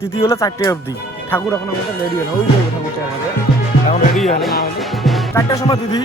তিথি হলো চারটে অবধি। ঠাকুর এখন আমাদের রেডি হয় না ওই এখন রেডি হয় না আমাদের চারটের সময় দিদি,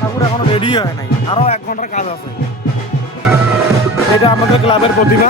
ঠাকুর এখনও রেডি হয় নাই। আরও এক ঘণ্টার কাজ আছে। এটা আমাদের ক্লাবের প্রতিভা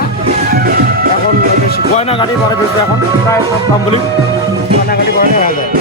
এখন গয়না গাড়ি পরে বেশি এখন। প্রায় সব কমপ্লিট। গয়না গাড়ি গয়না হয়ে যায়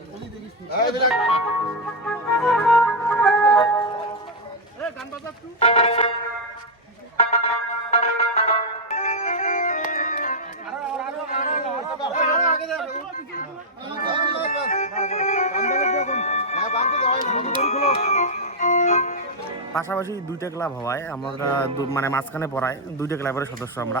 পাশাপাশি দুইটা ক্লাব হওয়ায় আমরা মানে মাঝখানে পড়ায়, দুইটা ক্লাবের সদস্য আমরা।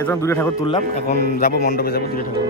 এজন্য দুইটা ঠাকুর তুললাম, এখন যাব, মণ্ডপে যাব দুইটা ঠাকুর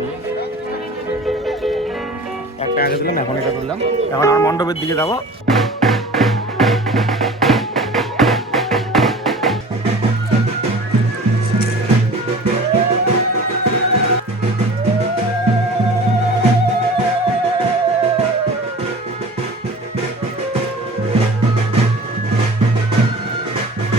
একটা আগে দিলাম, এখন এটা তুললাম। এখন আমরা মণ্ডপের দিকে যাব।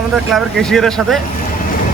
আমাদের ক্লাবের কেশিয়ারের সাথে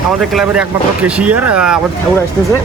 আমাদের ক্লাবের একমাত্র কেশিয়ার আমাদের ঠাকুর আসতেছে।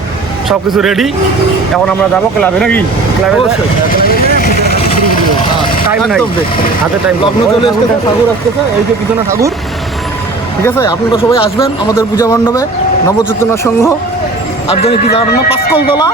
সব কিছু রেডি এখন আমরা যাব ক্লাবে নাকি? ক্লাবে টাইম নাই। হাতে টাইম লগ্ন চলে ঠাকুর আসতেছে এই যে পিছনে ঠাকুর। ঠিক আছে আপনারা সবাই আসবেন আমাদের পূজা মণ্ডপে নবচেতনা সংঘ। আর কি পাঁচকলতলা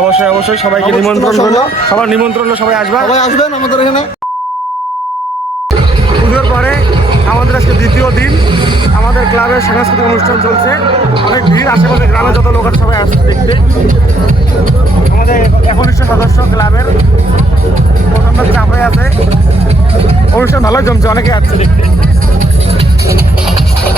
অবশ্যই অবশ্যই সবাইকে নিমন্ত্রণ করল সবার নিমন্ত্রণ হলো সবাই আসবা। সবাই আসবেন আমাদের এখানে। পুজোর পরে আমাদের আজকে দ্বিতীয় দিন। আমাদের ক্লাবের সাংস্কৃতিক অনুষ্ঠান চলছে। অনেক ভিড়, আশেপাশে গ্রামে যত লোক আছে, সবাই আসছে দেখতে। আমাদের একনিষ্ঠ সদস্য ক্লাবের প্রথম চাপে আছে। অনুষ্ঠান ভালো জমছে অনেকে আসছে দেখতে।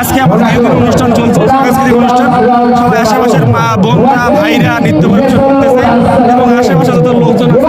আজকে আমাদের অনুষ্ঠান চলছে সাংস্কৃতিক অনুষ্ঠান সবাই আশেপাশের মা বোনরা ভাইরা নৃত্য পরিবেশন করতেছে এবং আশেপাশে যত লোকজন আছে,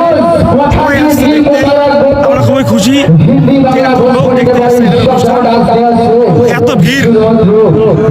ভিড়।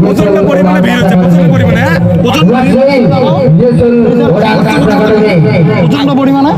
প্রচণ্ড পরিমাণে ভিড় হচ্ছে, প্রচণ্ড পরিমাণে হ্যাঁ? প্রচণ্ড পরিমাণে।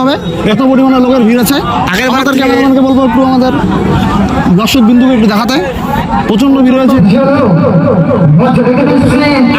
হবে। এত পরিমাণে লোকের ভিড় আছে। আগের আমাদের ক্যামেরাম্যানকে বলব একটু আমাদের দর্শক বিন্দুকে একটু দেখাতে। প্রচণ্ড ভিড় হয়েছে।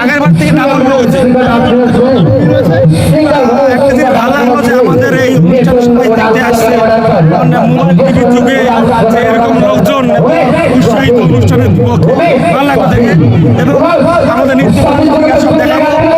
আগের বার থেকে আমাদের দেখতে আসছে, আমরা মোবাইল টিভি যুগে যে এরকম লোকজন উৎসাহিত অনুষ্ঠানের পক্ষে ভালো লাগবে দেখে এবং আমাদের নিত্য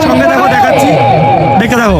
সঙ্গে দেখো দেখাচ্ছি। দেখে দেখো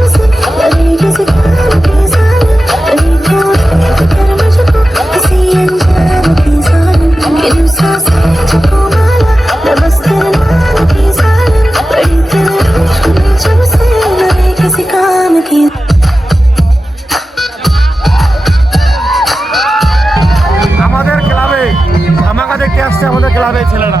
ছেলেটা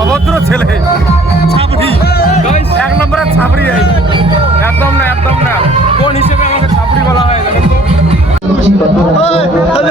অভদ্র ছেলে ছাবড়ি এক নম্বরের ছাবড়ি এই একদম না একদম না কোন হিসেবে আমাকে ছাবড়ি বলা হয় জানেন তো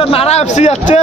नारा एफसी अच्छे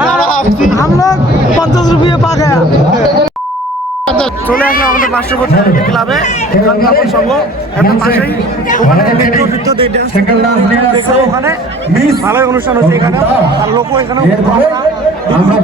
नारा एफसी हम लोग पचास रुपये पा गया চলে আসলাম আমাদের মাস্টারপতি ক্লাবে। কালকাপুর সংঘ একটা পাশেই ওখানে নৃত্য নৃত্য দেখলাম ওখানে। ভালোই অনুষ্ঠান হচ্ছে এখানে। আর লোকও এখানে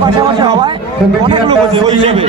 পাশাপাশি হওয়ায় অনেক লোক হচ্ছে। ওই হিসেবে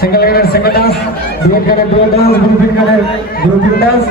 সিঙ্গেল গানের সিঙ্গেল ডান্স ডুয়েট গানের ডুয়েট ডান্স গ্রুপিং গানের গ্রুপিং ডান্স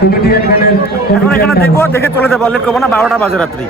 কমিটিয়ান গানের এখন এখানে দেখব দেখে চলে যাব। লেট করব না বারোটা বাজে রাত্রি।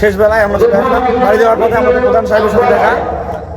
শেষ বেলায় আমরা চলে আসলাম বাড়ি যাওয়ার পথে আমাদের প্রধান সাহেবের সাথে দেখা।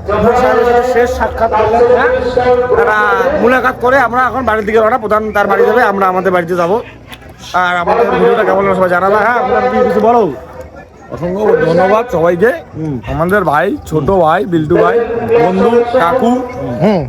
প্রধান সাহেবের সাথে শেষ সাক্ষাৎ হ্যাঁ? তারা মুলাকাত করে আমরা এখন বাড়ির দিকে রওনা প্রধান তার বাড়ি যাবে আমরা আমাদের বাড়িতে যাব। আর আমাদের ভিডিওটা কেমন সবাই জানাবে হ্যাঁ? আপনারা কি কিছু বলো? অসংখ্য ধন্যবাদ সবাইকে। আমাদের ভাই ছোট ভাই বিল্টু ভাই বন্ধু কাকু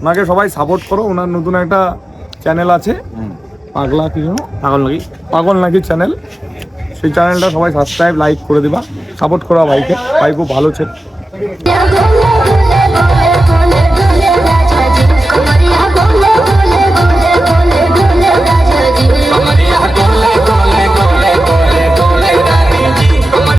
ওনাকে সবাই সাপোর্ট করো ওনার নতুন একটা চ্যানেল আছে। পাগলা কি পাগল নাকি? পাগল নাকি চ্যানেল সেই চ্যানেলটা সবাই সাবস্ক্রাইব লাইক করে দিবা সাপোর্ট করা ভাইকে ভাই খুব ভালো ছেলে